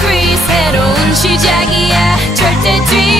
크리 새로운 시작이야. 절대 뒤